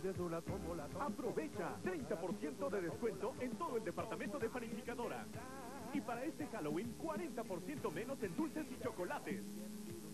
tómbola. Aprovecha 30% de descuento en todo el departamento de panificadora. Y para este Halloween, 40% menos en dulces y chocolates.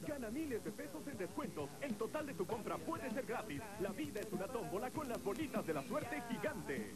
Gana miles de pesos en descuentos. El total de tu compra puede ser gratis. La vida es una tómbola con las bolitas de la suerte gigante.